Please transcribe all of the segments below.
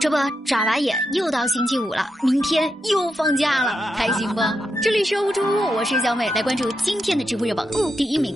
这不眨把眼又到星期五了，明天又放假了，开心不？这里是无猪屋，我是小美，来关注今天的直播热榜第一名。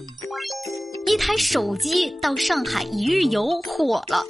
一台手机到上海一日游火了，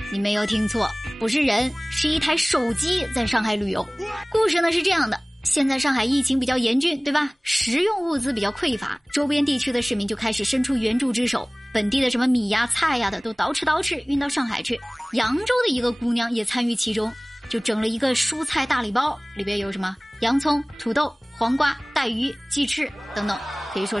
你没有听错，不是人，是一台手机在上海旅游。故事呢是这样的。现在上海疫情比较严峻，对吧？食用物资比较匮乏，周边地区的市民就开始伸出援助之手。本地的什么米呀、菜呀的都捯饬捯饬运到上海去。扬州的一个姑娘也参与其中，就整了一个蔬菜大礼包，里边有什么洋葱、土豆、黄瓜、带鱼、鸡翅等等，可以说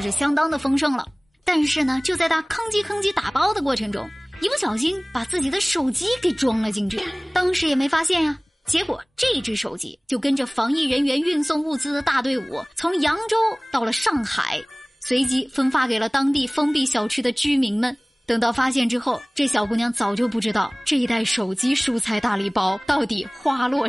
是相当的丰盛了。但是呢，就在她吭叽吭叽打包的过程中，一不小心把自己的手机给装了进去，当时也没发现呀。结果，这只手机就跟着防疫人员运送物资的大队伍，从扬州到了上海，随即分发给了当地封闭小区的居民们。等到发现之后，这小姑娘早就不知道这一袋手机蔬菜大礼包到底花落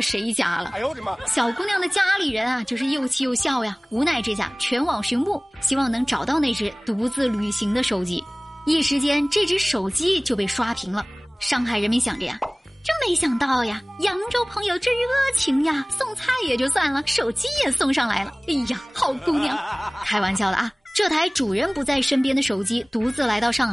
谁家了。哎呦我的妈！小姑娘的家里人啊，就是又气又笑呀。无奈之下，全网寻墓，希望能找到那只独自旅行的手机。一时间，这只手机就被刷屏了。上海人民想着呀。真没想到呀，扬州朋友这热情呀，送菜也就算了，手机也送上来了。哎呀，好姑娘！开玩笑的啊，这台主人不在身边的手机独自来到上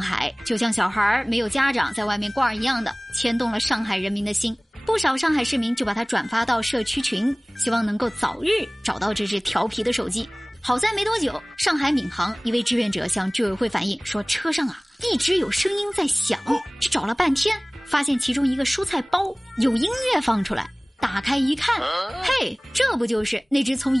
海，就像小孩没有家长在外面逛一样的，牵动了上海人民的心。不少上海市民就把它转发到社区群，希望能够早日找到这只调皮的手机。好在没多久，上海闵行一位志愿者向居委会反映说，车上啊一直有声音在响，去找了半天。发现其中一个蔬菜包有音乐放出来，打开一看，嘿，这不就是那只从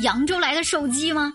扬州来的手机吗？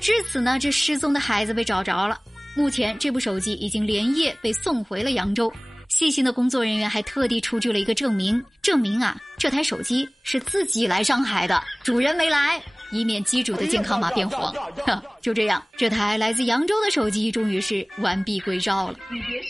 至此呢，这失踪的孩子被找着了。目前这部手机已经连夜被送回了扬州。细心的工作人员还特地出具了一个证明，证明啊，这台手机是自己来上海的，主人没来，以免机主的健康码变黄。就这样，这台来自扬州的手机终于是完璧归赵了。你别笑。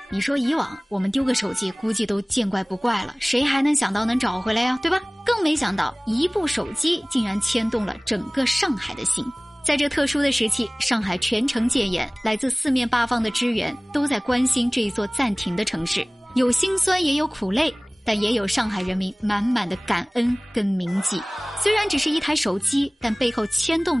你说以往我们丢个手机，估计都见怪不怪了，谁还能想到能找回来呀？对吧？更没想到一部手机竟然牵动了整个上海的心。在这特殊的时期，上海全城戒严，来自四面八方的支援都在关心这一座暂停的城市，有辛酸也有苦累。但也有上海人民满满的感恩跟铭记。虽然只是一台手机，但背后牵动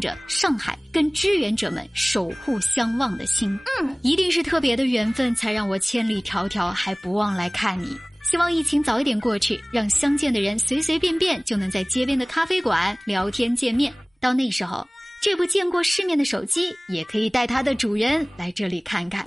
着上海跟支援者们守护相望的心。嗯，一定是特别的缘分，才让我千里迢迢还不忘来看你。希望疫情早一点过去，让相见的人随随便便就能在街边的咖啡馆聊天见面。到那时候，这部见过世面的手机也可以带它的主人来这里看看。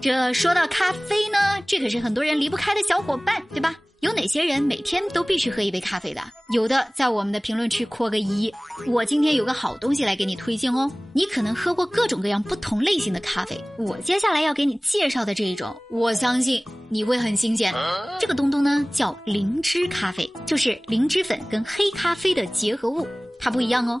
这说到咖啡呢，这可是很多人离不开的小伙伴，对吧？有哪些人每天都必须喝一杯咖啡的？有的在我们的评论区扣个一。我今天有个好东西来给你推荐哦。你可能喝过各种各样不同类型的咖啡，我接下来要给你介绍的这一种，我相信你会很新鲜。这个东东呢叫灵芝咖啡，就是灵芝粉跟黑咖啡的结合物。它不一样哦，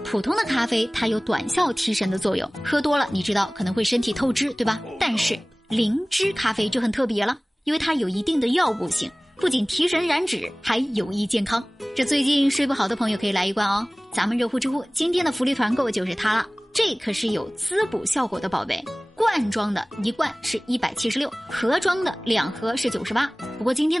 普通的咖啡它有短效提神的作用，喝多了你知道可能会身体透支，对吧？但是灵芝咖啡就很特别了，因为它有一定的药物性。不仅提神燃脂，还有益健康。这最近睡不好的朋友可以来一罐哦。咱们热乎知乎今天的福利团购就是它了，这可是有滋补效果的宝贝。罐装的一罐是一百七十六，盒装的两盒是九十八。不过今天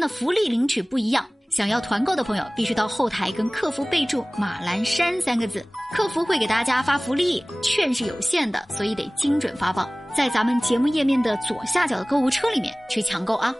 的福利领取不一样，想要团购的朋友必须到后台跟客服备注“马栏山”三个字，客服会给大家发福利。券是有限的，所以得精准发放，在咱们节目页面的左下角的购物车里面去抢购啊。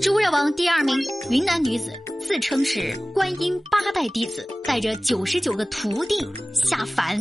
知乎热榜第二名，云南女子自称是观音八代弟子，带着九十九个徒弟下凡。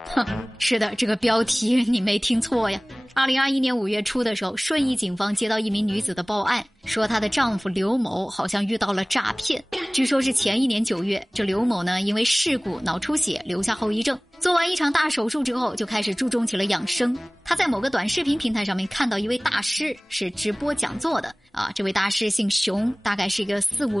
哼，是的，这个标题你没听错呀。二零二一年五月初的时候，顺义警方接到一名女子的报案，说她的丈夫刘某好像遇到了诈骗。据说是前一年九月，这刘某呢因为事故脑出血留下后遗症，做完一场大手术之后，就开始注重起了养生。他在某个短视频平台上面看到一位大师是直播讲座的啊，这位大师姓熊，大概是一个四五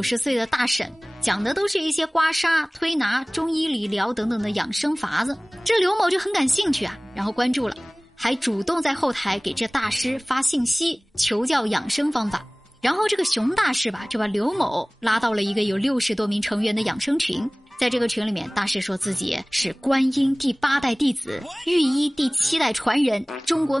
十岁的大婶，讲的都是一些刮痧、推拿、中医理疗等等的养生法子。这刘某就很感兴趣啊，然后关注了。还主动在后台给这大师发信息求教养生方法，然后这个熊大师吧就把刘某拉到了一个有六十多名成员的养生群，在这个群里面，大师说自己是观音第八代弟子，御医第七代传人，中国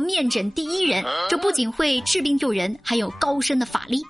面诊第一人，这不仅会治病救人，还有高深的法力。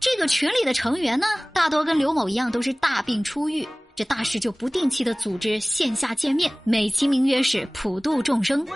这个群里的成员呢，大多跟刘某一样都是大病初愈。这大师就不定期的组织线下见面，美其名曰是普度众生。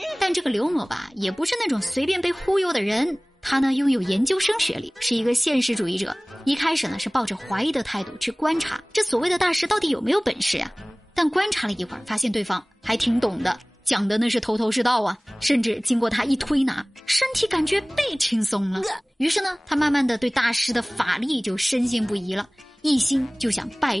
但这个刘某吧，也不是那种随便被忽悠的人。他呢，拥有研究生学历，是一个现实主义者。一开始呢，是抱着怀疑的态度去观察这所谓的大师到底有没有本事呀？但观察了一会儿，发现对方还挺懂的，讲的那是头头是道啊。甚至经过他一推拿，身体感觉倍轻松了。于是呢，他慢慢的对大师的法力就深信不疑了。一心就想拜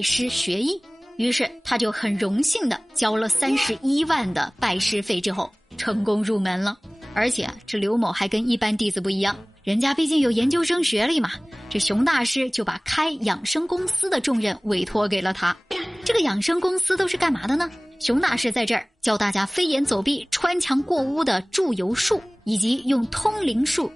师学艺，于是他就很荣幸的交了三十一万的拜师费之后，成功入门了。而且这刘某还跟一般弟子不一样，人家毕竟有研究生学历嘛，这熊大师就把开养生公司的重任委托给了他。这个养生公司都是干嘛的呢？熊大师在这儿教大家飞檐走壁、穿墙过屋的祝由术。以及用通灵术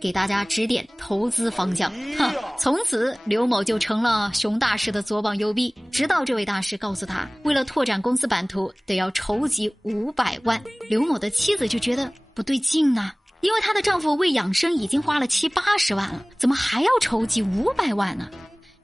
给大家指点投资方向，哼！从此刘某就成了熊大师的左膀右臂，直到这位大师告诉他，为了拓展公司版图，得要筹集五百万。刘某的妻子就觉得不对劲啊，因为她的丈夫为养生已经花了七八十万了，怎么还要筹集五百万呢？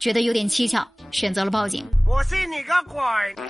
觉得有点蹊跷，选择了报警。我信你个鬼！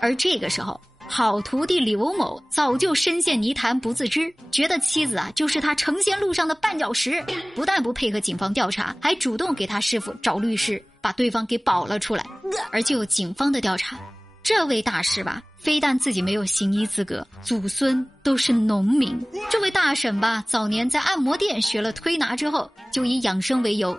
而这个时候。好徒弟刘某早就深陷泥潭不自知，觉得妻子啊就是他成仙路上的绊脚石，不但不配合警方调查，还主动给他师傅找律师，把对方给保了出来。而就警方的调查，这位大师吧，非但自己没有行医资格，祖孙都是农民。这位大婶吧，早年在按摩店学了推拿之后，就以养生为由，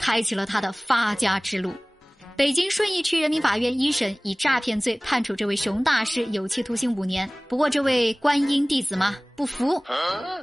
开启了他的发家之路。北京顺义区人民法院一审以诈骗罪判处这位熊大师有期徒刑五年。不过，这位观音弟子嘛不服，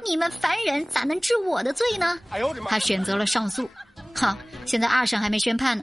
你们凡人咋能治我的罪呢？他选择了上诉。哈，现在二审还没宣判呢。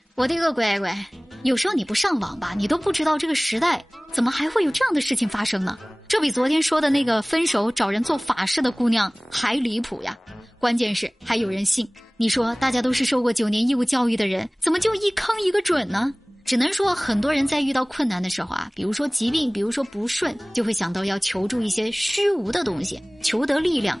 我的个乖乖，有时候你不上网吧，你都不知道这个时代怎么还会有这样的事情发生呢？这比昨天说的那个分手找人做法事的姑娘还离谱呀！关键是还有人信，你说大家都是受过九年义务教育的人，怎么就一坑一个准呢？只能说很多人在遇到困难的时候啊，比如说疾病，比如说不顺，就会想到要求助一些虚无的东西，求得力量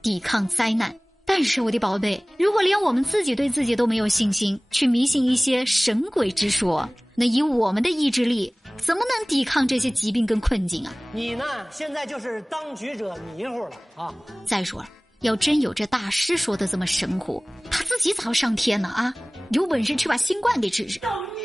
抵抗灾难。但是我的宝贝，如果连我们自己对自己都没有信心，去迷信一些神鬼之说，那以我们的意志力，怎么能抵抗这些疾病跟困境啊？你呢，现在就是当局者迷糊了啊！再说了。要真有这大师说的这么神乎，他自己咋要上天呢？啊，有本事去把新冠给治治！造孽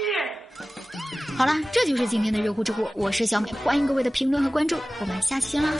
好了，这就是今天的热乎知乎，我是小美，欢迎各位的评论和关注，我们下期见啦！